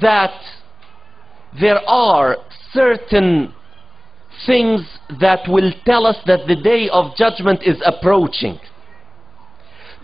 that there are certain things that will tell us that the day of judgment is approaching.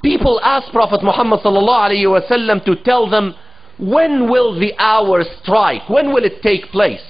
People ask Prophet Muhammad wasallam to tell them when will the hour strike? When will it take place?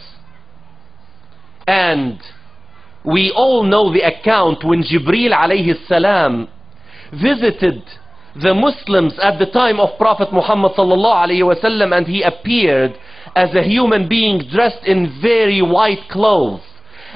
And we all know the account when Jibril alayhi salam visited the Muslims at the time of Prophet Muhammad sallallahu and he appeared as a human being dressed in very white clothes.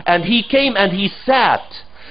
And he came and he sat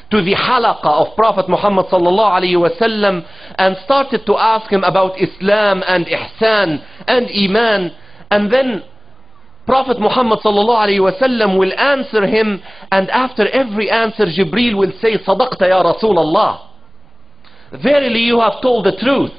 to the halaqa of Prophet Muhammad sallallahu and started to ask him about Islam and Ihsan and Iman. And then Prophet Muhammad sallallahu will answer him and after every answer Jibril will say Sadaqta ya Rasulullah Verily you have told the truth.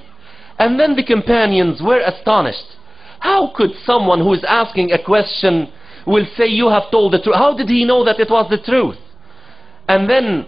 And then the companions were astonished. How could someone who is asking a question will say you have told the truth? How did he know that it was the truth? And then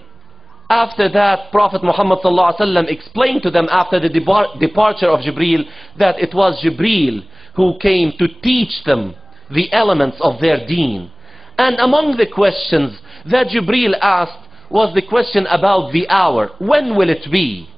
after that Prophet Muhammad wasallam explained to them after the depar- departure of Jibril that it was Jibril who came to teach them the elements of their deen. And among the questions that Jibril asked was the question about the hour. When will it be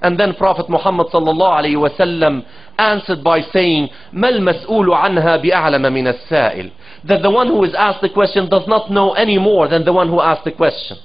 and then Prophet Muhammad sallallahu alaihi wasallam answered by saying mal mas'ulu anha bi'alama min as-sa'il that the one who is asked the question does not know any more than the one who asked the question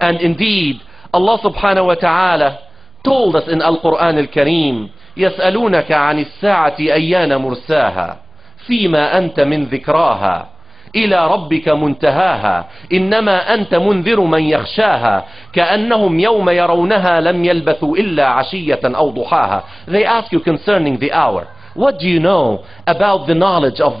and indeed, Allah subhanahu wa ta'ala told us in Al-Quran Al-Kareem, يسألونك عن الساعة أيان مرساها فيما أنت من ذكراها إلى ربك منتهاها إنما أنت منذر من يخشاها كأنهم يوم يرونها لم يلبثوا إلا عشية أو ضحاها They ask you concerning the hour What do you know about the knowledge of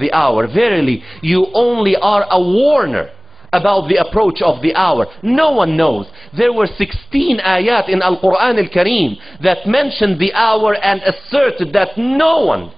the hour? Verily, you only are a warner about the approach of the hour. No one knows. There were 16 ayat in Al-Quran Al-Kareem that mentioned the hour and asserted that no one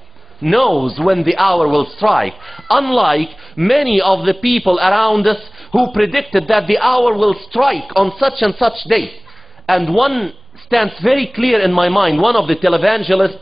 knows when the hour will strike. Unlike many of the people around us who predicted that the hour will strike on such and such date. And one stands very clear in my mind. One of the televangelists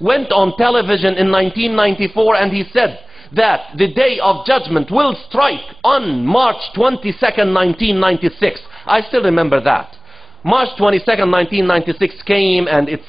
went on television in 1994 and he said, that the day of judgment will strike on March 22nd, 1996. I still remember that. March 22nd, 1996 came and it's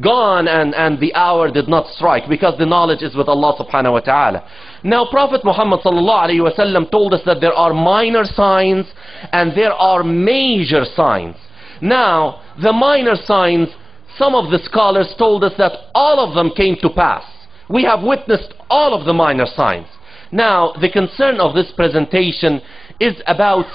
gone and, and the hour did not strike because the knowledge is with Allah subhanahu wa ta'ala. Now Prophet Muhammad sallallahu alayhi wa sallam told us that there are minor signs and there are major signs. Now, the minor signs, some of the scholars told us that all of them came to pass. We have witnessed all of the minor signs. Now, the concern of this presentation is about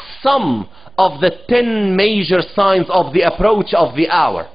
some of the ten major signs of the approach of the hour.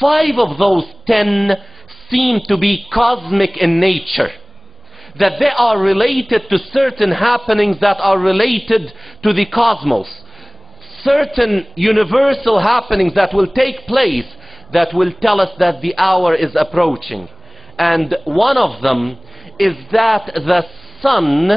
Five of those ten seem to be cosmic in nature. That they are related to certain happenings that are related to the cosmos. Certain universal happenings that will take place that will tell us that the hour is approaching and one of them is that the sun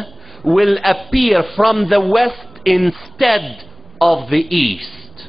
will appear from the west instead of the east.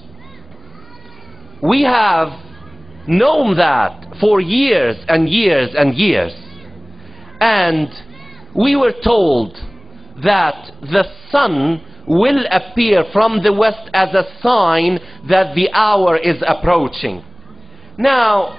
We have known that for years and years and years. And we were told that the sun will appear from the west as a sign that the hour is approaching. Now,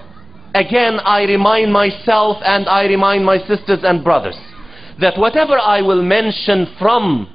again I remind myself and I remind my sisters and brothers that whatever I will mention from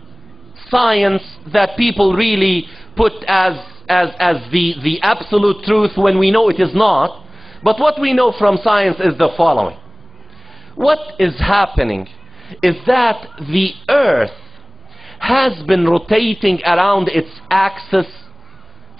science that people really put as, as, as the, the absolute truth when we know it is not, but what we know from science is the following. What is happening is that the earth has been rotating around its axis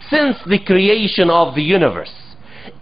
since the creation of the universe.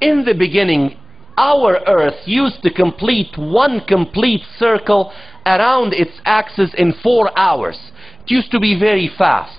In the beginning, our earth used to complete one complete circle around its axis in four hours. It used to be very fast.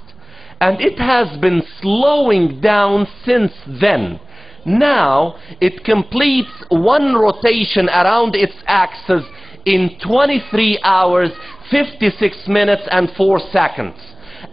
And it has been slowing down since then. Now it completes one rotation around its axis in 23 hours, 56 minutes and 4 seconds.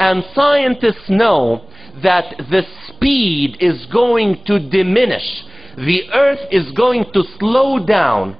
And scientists know that the speed is going to diminish the earth is going to slow down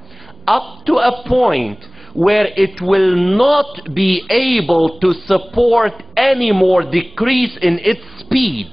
up to a point where it will not be able to support any more decrease in its speed.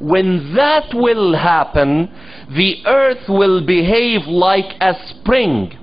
When that will happen, the earth will behave like a spring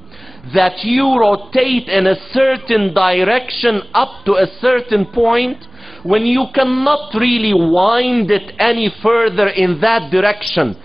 that you rotate in a certain direction up to a certain point when you cannot really wind it any further in that direction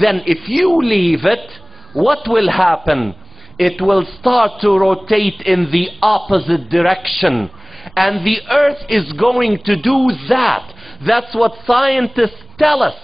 then if you leave it what will happen it will start to rotate in the opposite direction. And the earth is going to do that. That's what scientists tell us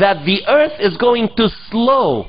that the earth is going to slow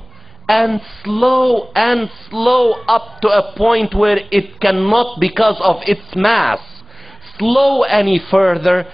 and slow and slow up to a point where it cannot because of its mass slow any further.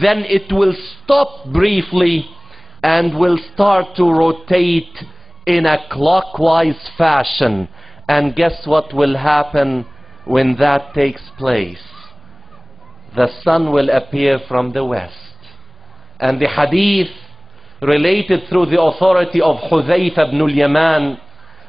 Then it will stop briefly and will start to rotate in a clockwise fashion and guess what will happen when that takes place the sun will appear from the west and the hadith related through the authority of Hudhayfa ibn al-Yaman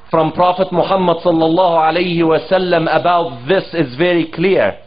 from Prophet Muhammad sallallahu alayhi wasallam about this is very clear.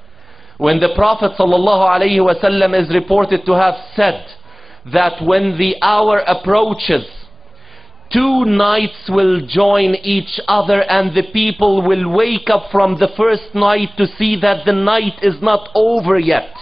When the Prophet sallallahu alayhi wasallam is reported to have said that when the hour approaches, two nights will join each other and the people will wake up from the first night to see that the night is not over yet.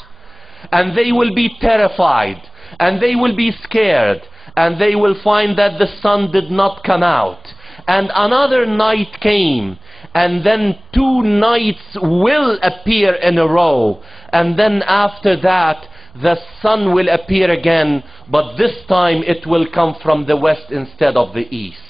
And they will be terrified and they will be scared and they will find that the sun did not come out. And another night came, and then two nights will appear in a row, and then after that, the sun will appear again, but this time it will come from the west instead of the east.